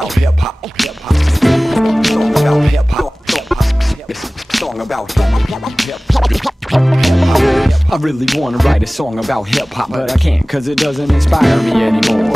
about hip hop, hip hop, song about hip hop, song about hip hop really wanna write a song about hip hop, but I can't cause it doesn't inspire me anymore.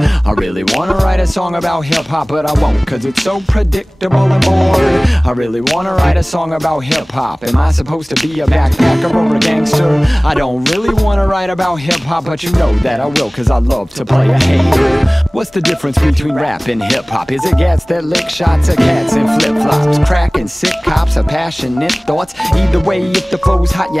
I really wanna write a song about hip hop, but I won't cause it's so predictable and bored. I really wanna write a song about hip hop. Am I supposed to be a backpacker or a gangster? I don't really wanna write about hip hop, but you know that I will cause I love to play a hater. What's the difference between rap and hip hop? Is it gats that lick shots or cats in flip flops? Cracking sick cops or passionate thoughts? Either way, if the flow's hot, you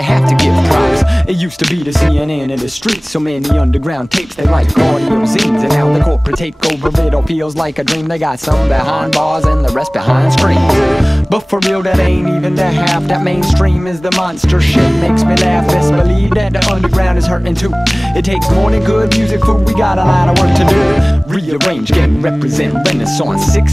have to give props. It used to be the CNN in the streets, so many underground tapes they like audio zines, and now the corporate tape takeover it all feels like a dream. They got some behind bars and the rest behind screens. But for real, that ain't even the half. That mainstream is the monster shit. Makes me laugh. Best believe that the underground is hurting too. It takes more than good music, food. We got a lot of work to do. Rearrange, get represent Renaissance. Six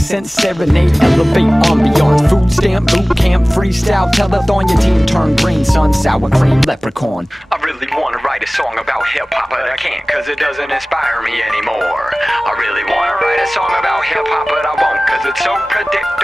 cents, serenade, elevate ambiance. Food stamp, boot camp, freestyle, telethon. Your team turn green, sun, sour cream, leprechaun. I really wanna write a song about hip hop, but I can't cause it doesn't inspire me anymore. I really wanna write a song about hip hop, but I won't cause it's so predictable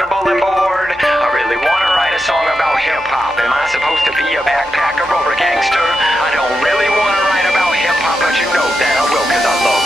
a backpacker or a gangster? I don't really wanna write about hip hop, but you know that I will cause I love.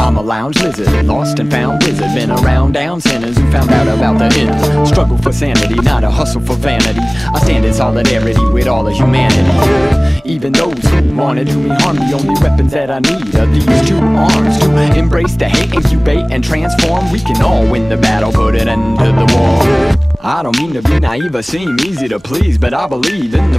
I'm a lounge lizard, lost and found wizard. Been around down sinners who found out about the end. Struggle for sanity, not a hustle for vanity. I stand in solidarity with all of humanity. Even those who wanna do me harm, the only weapons that I need are these two arms to embrace the hate, incubate and transform. We can all win the battle, put an end to the war. I don't mean to be naive or seem easy to please, but I believe in the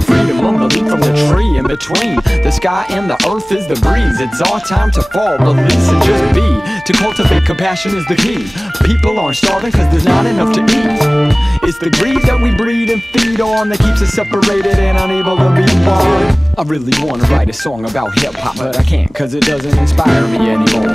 freedom of the leaf from the tree. In between the sky and the earth is the breeze. It's our time to fall, release and just be. To cultivate compassion is the key. People aren't starving cause there's not enough to eat. It's the greed that we breed and feed on that keeps us separated and unable to be one. I really wanna write a song about hip hop, but I can't cause it doesn't inspire me anymore.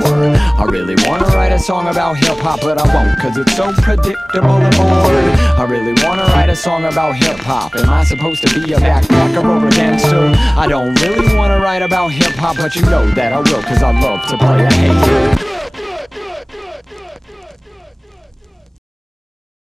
I really wanna write a song about hip hop, but I won't cause it's so predictable and boring. I really wanna write a song about hip hop. Am I supposed to be a backpacker or a gangster? I don't really wanna write about hip hop, but you know that I will cause I love to play a hater.